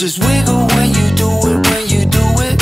Just wiggle when you do it, when you do it.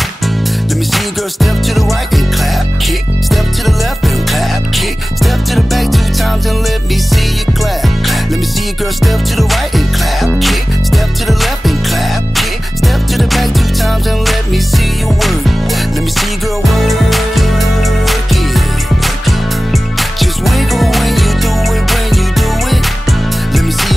Let me see you, girl, step to the right and clap, kick. Step to the left and clap, kick. Step to the back two times and let me see you clap. Let me see you, girl, step to the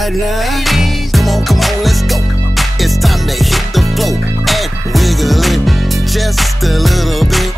right now. ladies. Come on, come on, let's go. It's time to hit the floor and wiggle it just a little bit.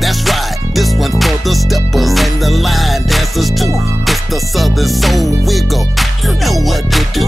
That's right, this one for the steppers and the line dancers too. It's the Southern Soul Wiggle. You know what to do.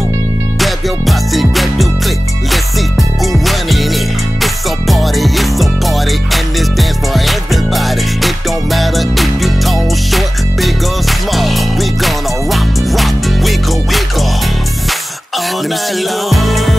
Grab your posse, grab your clique. all night long.